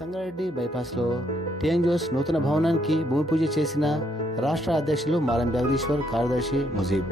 సంగారెడ్డి బైపాస్లో టీఎన్జోస్ నూతన భవనానికి భూమి పూజ చేసిన రాష్ట్ర అధ్యక్షులు మారం జగదీశ్వర్ కార్యదర్శి ముజీబ్.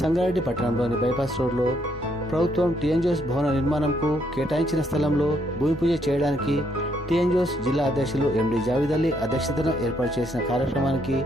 సంగారెడ్డి పట్టణంలోని బైపాస్ రోడ్లో ప్రభుత్వం టీఎన్జోస్ భవన నిర్మాణంకు కేటాయించిన స్థలంలో భూమి పూజ చేయడానికి టీఎన్జోస్ జిల్లా అధ్యక్షులు ఎండి జావేద్ అలీ అధ్యక్షతన ఏర్పాటు చేసిన కార్యక్రమానికి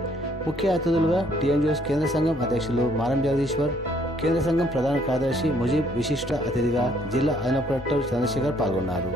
ముఖ్య అతిథులుగా టీఎన్జోస్ కేంద్ర సంఘం అధ్యక్షులు మారం జగదీశ్వర్ కేంద్ర సంఘం ప్రధాన కార్యదర్శి ముజీబ్ విశిష్ట అతిథిగా జిల్లా అదనపు కలెక్టర్ చంద్రశేఖర్ పాల్గొన్నారు.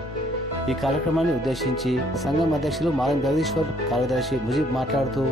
ఈ కార్యక్రమాన్ని ఉద్దేశించి సంఘం అధ్యక్షులు మారం జగదీశ్వర్ కార్యదర్శి ముజీబ్ మాట్లాడుతూ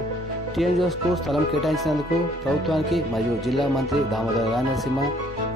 టీఎన్జోస్కు స్థలం కేటాయించినందుకు ప్రభుత్వానికి మరియు జిల్లా మంత్రి దామోదర రాయనరసింహ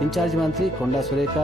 ఇన్ఛార్జ్ మంత్రి కొండా సురేఖ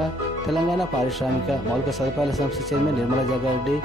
తెలంగాణ పారిశ్రామిక మౌలిక సదుపాయాల సంస్థ చైర్మన్ నిర్మలా జగారెడ్డి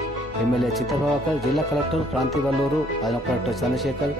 ఎమ్మెల్యే చిత్రప్రభాకర్ జిల్లా కలెక్టర్ క్రాంతి వల్లూరు అదనపు collector Chandrashekar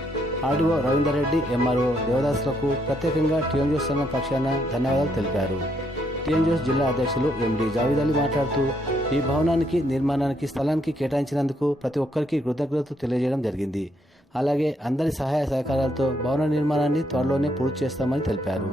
RDO Ravinder Reddy MRO దేవదాసులకు ప్రత్యేకంగా టీఎన్జోస్ సంఘం పక్షాన ధన్యవాదాలు తెలిపారు. టీఎన్జోస్ జిల్లా అధ్యక్షులు ఎండి జావేద్ అలీ మాట్లాడుతూ ఈ భవనానికి నిర్మాణానికి స్థలానికి కేటాయించినందుకు ప్రతి ఒక్కరికి కృతజ్ఞతలు తెలియజేయడం జరిగింది. అలాగే అందరి సహాయ సహకారాలతో భవన నిర్మాణాన్ని త్వరలోనే పూర్తి చేస్తామని తెలిపారు.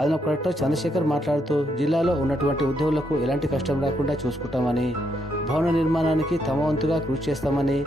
అదనపు కలెక్టర్ చంద్రశేఖర్ మాట్లాడుతూ జిల్లాలో ఉన్నటువంటి ఉద్యోగులకు ఎలాంటి కష్టం రాకుండా చూసుకుంటామని భవన నిర్మాణానికి తమ వంతుగా కృషి చేస్తామని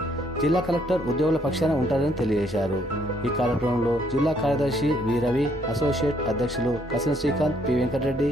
జిల్లా కలెక్టర్ ఉద్యోగుల పక్షాన ఉంటారని తెలియజేశారు. ఈ కార్యక్రమంలో జిల్లా కార్యదర్శి వి రవి అసోసియేట్ అధ్యక్షులు కసిన శ్రీకాంత్ పి వెంకటరెడ్డి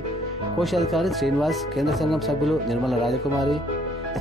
కోశాధికారి శ్రీనివాస్ కేంద్ర సంఘం సభ్యులు నిర్మల రాజకుమారి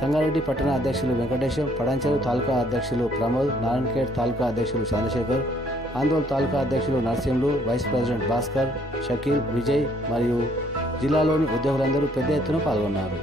సంగారెడ్డి పట్టణ అధ్యక్షులు వెంకటేశం పడంచెరు తాలూకా అధ్యక్షులు ప్రమోద్ నారాయణఖేడ్ తాలూకా అధ్యక్షులు చంద్రశేఖర్ ఆందోళన తాలూకా అధ్యక్షులు నరసింహులు వైస్ ప్రెసిడెంట్ భాస్కర్ షకీల్ విజయ్ మరియు జిల్లాలోని ఉద్యోగులందరూ పెద్ద ఎత్తున పాల్గొన్నారు.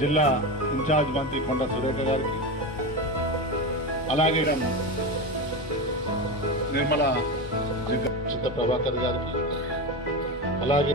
जिला ఇన్ఛార్జ్ మంత్రి కొండ సురేఖ గారికి అలాగే నిర్మల చిత్త ప్రభాకర్ గారికి అలాగే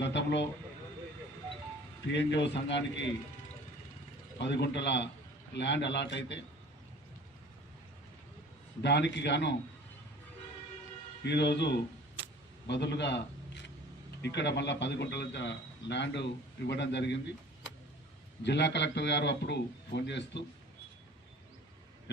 గతంలో టీఎన్జిఓ సంఘానికి పది గుంటల ల్యాండ్ అలాట్ అయితే దానికి గాను ఈరోజు బదులుగా ఇక్కడ మళ్ళా పది గుంటల ల్యాండ్ ఇవ్వడం జరిగింది. జిల్లా కలెక్టర్ గారు అప్పుడు ఫోన్ చేస్తూ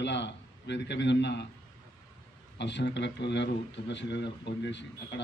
ఇలా వేదిక మీద ఉన్న అర్చన కలెక్టర్ గారు చంద్రశేఖర్ గారు ఫోన్ చేసి అక్కడ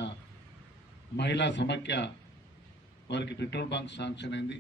మహిళా సమాఖ్య వారికి పెట్రోల్ బంక్ శాంక్షన్ అయింది.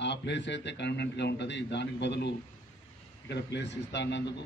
ఆ ప్లేస్ అయితే కన్వీనెంట్గా ఉంటుంది. దానికి బదులు ఇక్కడ ప్లేస్ ఇస్తా అన్నందుకు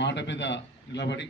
మాట మీద నిలబడి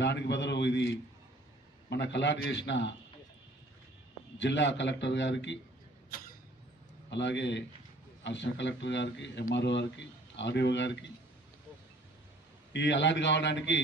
దానికి బదులు ఇది మన కలాట్ చేసిన జిల్లా కలెక్టర్ గారికి అలాగే అసిస్టెంట్ కలెక్టర్ గారికి ఎంఆర్ఓ గారికి ఆర్డీఓ గారికి ఈ అలాట్ కావడానికి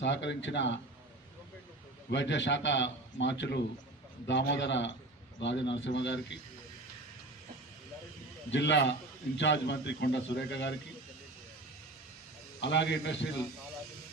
సహకరించిన వైద్య శాఖ మార్చులు దామోదర రాజనరసింహ గారికి జిల్లా ఇన్ఛార్జ్ మంత్రి కొండ సురేఖ గారికి అలాగే industrial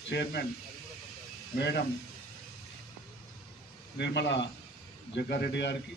chairman madam Nirmala Jaggareddy గారికి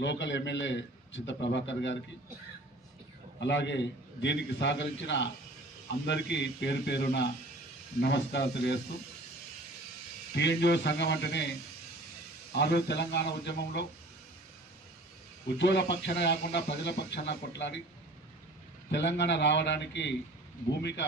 లోకల్ ఎమ్మెల్యే చింత ప్రభాకర్ గారికి అలాగే దీనికి సహకరించిన అందరికీ పేరు పేరున నమస్కారం తెలియజేస్తూ టీఎన్జిఓ సంఘం అంటేనే ఆ రోజు తెలంగాణ ఉద్యమంలో ఉద్యోగుల పక్షాన కాకుండా ప్రజల పక్షాన కొట్లాడి తెలంగాణ రావడానికి భూమిక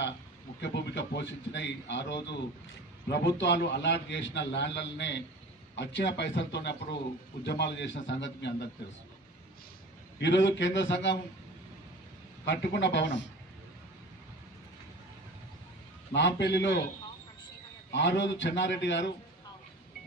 ముఖ్య భూమిక పోషించినాయి ఆ రోజు ప్రభుత్వాలు అలాట్ చేసిన ల్యాండ్లనే వచ్చిన పైసలతోనే అప్పుడు ఉద్యమాలు చేసిన సంగతి మీ అందరికీ తెలుసు. ఈరోజు కేంద్ర సంఘం కట్టుకున్న భవనం. నాంపల్లిలో ఆ రోజు చెన్నారెడ్డి గారు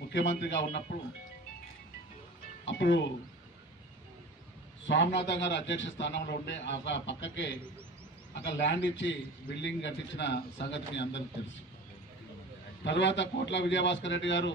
ముఖ్యమంత్రిగా ఉన్నప్పుడు అప్పుడు స్వామినాథన్ గారు అధ్యక్ష స్థానంలో ఉండే ఆ పక్కకే అక్కడ ల్యాండ్ ఇచ్చి బిల్డింగ్ కట్టించిన సంగతి మీ అందరికీ తెలుసు. తర్వాత కోట్ల విజయభాస్కర్ రెడ్డి గారు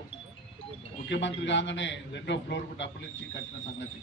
ముఖ్యమంత్రి కాగానే రెండో ఫ్లోర్కు డబ్బులు ఇచ్చి కట్టిన సంగతి.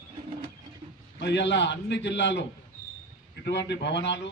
మరి అలా అన్ని జిల్లాలో ఇటువంటి భవనాలు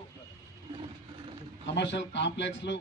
కమర్షియల్ కాంప్లెక్స్లు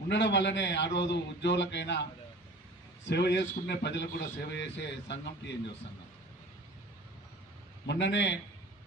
ఉండడం వల్లనే ఆ రోజు ఉద్యోగులకైనా సేవ చేసుకునే ప్రజలకు కూడా సేవ చేసే సంఘం టీఎన్జిఓ సంఘం. మొన్ననే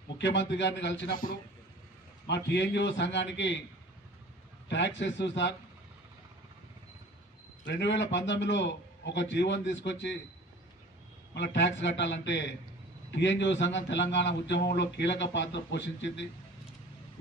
ముఖ్యమంత్రి గారిని కలిసినప్పుడు మా టీఎన్జిఓ సంఘానికి ట్యాక్స్ ఇస్తూ సార్ రెండు వేల పంతొమ్మిదిలో ఒక జీవోని తీసుకొచ్చి మన ట్యాక్స్ కట్టాలంటే టీఎన్జిఓ సంఘం తెలంగాణ ఉద్యమంలో కీలక పాత్ర పోషించింది.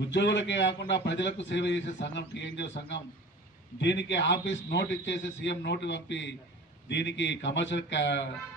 ఉద్యోగులకే కాకుండా ప్రజలకు సేవ చేసే సంఘం టీఎన్జిఓ సంఘం. దీనికి ఆఫీస్ నోట్ ఇచ్చేసి సీఎం నోటు పంపి దీనికి కమర్షియల్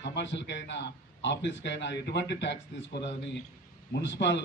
కమర్షియల్కైనా ఆఫీస్కైనా ఎటువంటి ట్యాక్స్ తీసుకోరాదని మున్సిపల్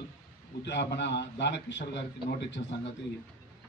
మన దానకిషోర్ గారికి నోట్ ఇచ్చిన సంగతి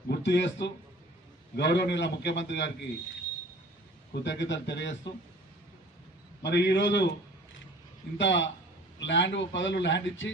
గుర్తు చేస్తూ గౌరవనీయుల ముఖ్యమంత్రి గారికి కృతజ్ఞతలు తెలియజేస్తూ మరి ఈరోజు ఇంత ల్యాండ్ పదలు ల్యాండ్ ఇచ్చి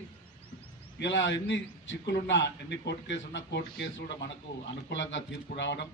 ఇలా ఎన్ని చిక్కులున్నా ఎన్ని కోర్టు కేసు ఉన్నా కోర్టు కేసు కూడా మనకు అనుకూలంగా తీర్పు రావడం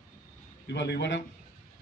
ఇవాళ ఇవ్వడం.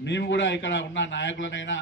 మేము కూడా ఇక్కడ ఉన్న నాయకులనైనా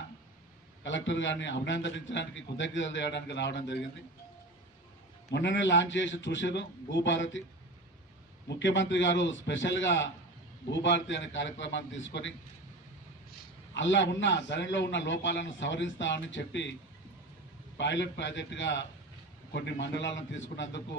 కలెక్టర్ గారిని అభినందించడానికి కృతజ్ఞతలు చేయడానికి రావడం జరిగింది. మొన్ననే లాంచ్ చేసి చూశారు భూభారతి. ముఖ్యమంత్రి గారు స్పెషల్గా భూభారతి అనే కార్యక్రమాన్ని తీసుకొని అలా ఉన్న ధరలో ఉన్న లోపాలను సవరిస్తామని చెప్పి పైలట్ ప్రాజెక్టుగా కొన్ని మండలాలను తీసుకున్నందుకు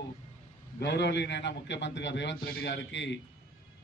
గౌరవనీయునైన ముఖ్యమంత్రి గారు రేవంత్ రెడ్డి గారికి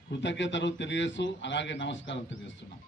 కృతజ్ఞతలు తెలియజేస్తూ అలాగే నమస్కారం తెలియజేస్తున్నాం.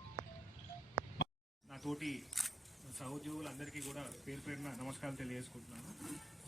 నా తోటి సహోద్యోగులందరికీ కూడా పేరు పేరున నమస్కారం తెలియజేసుకుంటున్నాను.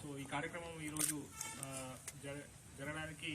సో ఈ కార్యక్రమం ఈరోజు జరగడానికి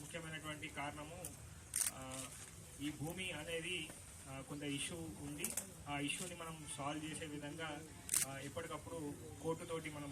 ముఖ్యమైనటువంటి కారణము ఈ భూమి అనేది కొంత ఇష్యూ ఉంది. ఆ ఇష్యూని మనం సాల్వ్ చేసే విధంగా ఎప్పటికప్పుడు కోర్టుతోటి మనం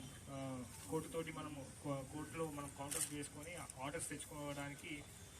కోర్టుతోటి మనము కో- కోర్టులో మనం కౌంటర్స్ చేసుకొని ఆర్డర్స్ తెచ్చుకోవడానికి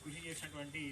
కృషి చేసినటువంటి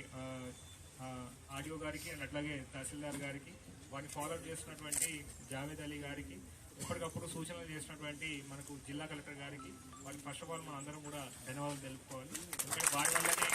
ఆడియో గారికి అండ్ అట్లాగే తహసీల్దార్ గారికి వాటిని ఫాలో చేస్తున్నటువంటి జావేద్ అలీ గారికి ఎప్పటికప్పుడు సూచనలు చేసినటువంటి మనకు జిల్లా కలెక్టర్ గారికి వాళ్ళకి ఫస్ట్ ఆఫ్ ఆల్ మనం అందరం కూడా ధన్యవాదాలు తెలుపుకోవాలి. ఎందుకంటే వారి వల్లనే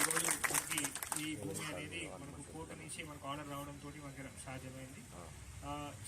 ఈరోజు మనకి ఈ భూమి అనేది మనకు కోర్టు నుంచి మనకు ఆర్డర్ రావడంతో మనకి సాధ్యమైంది.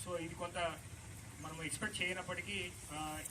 సో ఇది కొంత మనం ఎక్స్పెక్ట్ చేయనప్పటికీ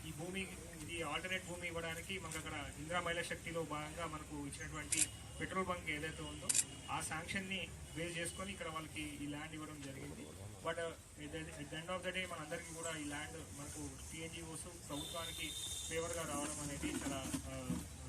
ఈ భూమి ఇది ఆల్టర్నేట్ భూమి ఇవ్వడానికి మనకు అక్కడ ఇందిరా మహిళా శక్తిలో భాగంగా మనకు ఇచ్చినటువంటి పెట్రోల్ బంక్ ఏదైతే ఉందో ఆ శాంక్షన్ని బేస్ చేసుకొని ఇక్కడ వాళ్ళకి ఈ ల్యాండ్ ఇవ్వడం జరిగింది. But at the end of the day మనందరికీ కూడా ఈ ల్యాండ్ మనకు టీఎన్జిఓస్ ప్రభుత్వానికి ఫేవర్గా రావడం అనేది చాలా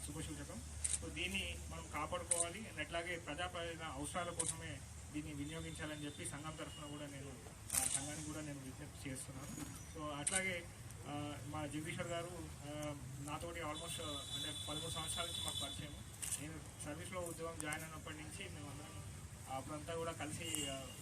శుభసూచకం. సో దీన్ని మనం కాపాడుకోవాలి. అండ్ అట్లాగే ప్రజాప్రయోజన అవసరాల కోసమే దీన్ని వినియోగించాలని చెప్పి సంఘం తరఫున కూడా నేను సంఘానికి కూడా నేను విజ్ఞప్తి చేస్తున్నాను. సో అట్లాగే మా జగదీశ్వర్ గారు నాతోటి ఆల్మోస్ట్ అంటే పదమూడు సంవత్సరాల నుంచి మాకు పరిచయం. నేను సర్వీస్లో ఉద్యోగం జాయిన్ అయినప్పటి నుంచి మేమందరం అప్పుడంతా కూడా కలిసి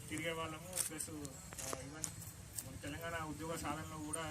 తిరిగే వాళ్ళము. ప్లస్ ఈవెన్ తెలంగాణ ఉద్యోగ సాధనలో కూడా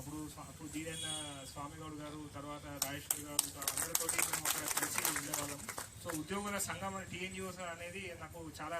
అప్పుడు అప్పుడు దీనన్న స్వామిగౌడ్ గారు తర్వాత రాజేశ్వర్ గారు అందరితోటి మేము అక్కడ కలిసి ఉండేవాళ్ళము. సో ఉద్యోగుల సంఘం టీఎన్జిఓస్ అనేది నాకు చాలా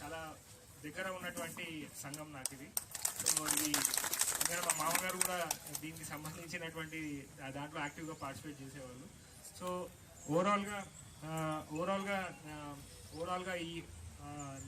చాలా దగ్గర ఉన్నటువంటి సంఘం నాకు ఇది సో ఇది ఎందుకంటే మా మామగారు కూడా దీనికి సంబంధించినటువంటి దాంట్లో యాక్టివ్గా పార్టిసిపేట్ చేసేవాళ్ళు. సో ఓవరాల్గా ఓవరాల్గా ఓవరాల్గా ఈ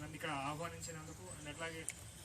నన్ను ఇక్కడ ఆహ్వానించినందుకు అండ్ అట్లాగే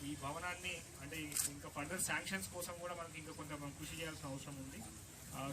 ఈ భవనాన్ని అంటే ఇంకా ఫర్దర్ శాంక్షన్స్ కోసం కూడా మనకి ఇంకా కొంత మనం కృషి చేయాల్సిన అవసరం ఉంది.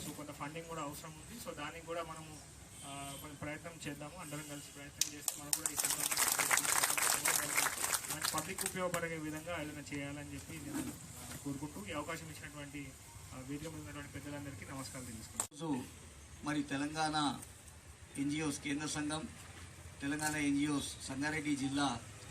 సో కొంత ఫండింగ్ కూడా అవసరం ఉంది. సో దానికి కూడా మనము మనం ప్రయత్నం చేద్దాము. అందరం కలిసి ప్రయత్నం చేస్తే మనం కూడా ఈ సంఘం పబ్లిక్ ఉపయోగపడే విధంగా ఏదైనా చేయాలని చెప్పి నేను కోరుకుంటూ ఈ అవకాశం ఇచ్చినటువంటి ఆ, వేదిక మీద ఉన్నటువంటి పెద్దలందరికీ నమస్కారం తెలుసుకుంటాను మరి తెలంగాణ ఎన్జిఓస్ కేంద్ర సంఘం తెలంగాణ ఎన్జిఓస్ సంగారెడ్డి జిల్లా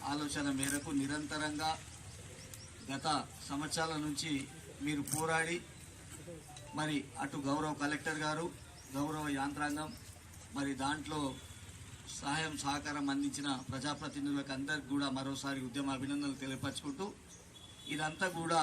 ఆలోచన మేరకు నిరంతరంగా గత సంవత్సరాల నుంచి మీరు పోరాడి మరి అటు గౌరవ కలెక్టర్ గారు గౌరవ యాంత్రాంగం మరి దాంట్లో సహాయం సహకారం అందించిన ప్రజాప్రతినిధులకు అందరికి కూడా మరోసారి ఉద్యమ అభినందనలు తెలియపరచుకుంటూ ఇదంతా కూడా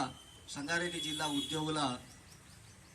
సంగారెడ్డి జిల్లా ఉద్యోగుల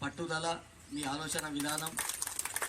పట్టుదల మీ ఆలోచన విధానం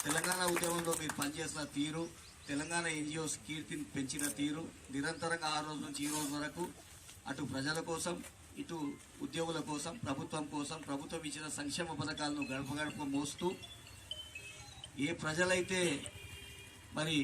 తెలంగాణ ఉద్యమంలో మీరు పనిచేసిన తీరు తెలంగాణ ఎన్జిఓస్ కీర్తిని పెంచిన తీరు నిరంతరంగా ఆ రోజు నుంచి ఈ రోజు వరకు అటు ప్రజల కోసం ఇటు ఉద్యోగుల కోసం ప్రభుత్వం కోసం ప్రభుత్వం ఇచ్చిన సంక్షేమ పథకాలను గడప గడప మోస్తూ ఏ ప్రజలైతే మరి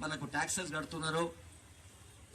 మనకు ట్యాక్సెస్ కడుతున్నారో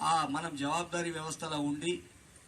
ఆ మనం జవాబారీ వ్యవస్థలో ఉండి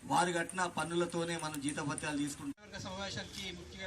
వారు కట్టిన పన్నులతోనే మనం జీతభత్యాలు తీసుకుంటాం. సమావేశానికి ముఖ్య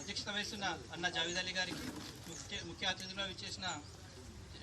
అధ్యక్షత వహిస్తున్న అన్న జావేద్ అలీ గారికి ముఖ్య ముఖ్య అతిథిగా విచ్చేసిన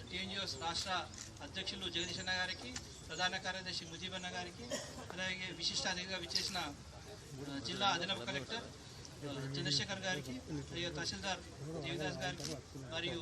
టీఎన్జిఓస్ రాష్ట్ర అధ్యక్షులు జగదీష్ అన్న గారికి ప్రధాన కార్యదర్శి ముజీబ్ అన్న గారికి అలాగే విశిష్ట అతిథిగా విచ్చేసిన జిల్లా అదనపు కలెక్టర్ చంద్రశేఖర్ గారికి మరియు తహసీల్దార్ దేవిదాస్ గారికి మరియు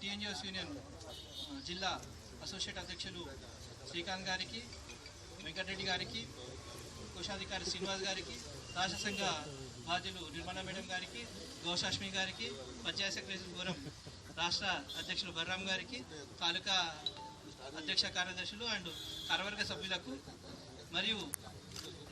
టీఎన్జిఎస్ యూనియన్ జిల్లా అసోసియేట్ అధ్యక్షులు శ్రీకాంత్ గారికి వెంకటరెడ్డి గారికి కోశాధికారి శ్రీనివాస్ గారికి రాష్ట్ర సంఘ బాధ్యులు నిర్మలా మేడం గారికి గౌశాష్మి గారికి పంచాయత్ సెక్రటరీ గౌరవం రాష్ట్ర అధ్యక్షులు బలరాం గారికి తాలూకా అధ్యక్ష కార్యదర్శులు అండ్ కార్యవర్గ సభ్యులకు మరియు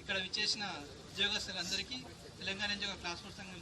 ఇక్కడ విచ్చేసిన ఉద్యోగస్తులందరికీ తెలంగాణ నుంచి ఉద్యోగ ట్రాన్స్పోర్ట్ సంఘం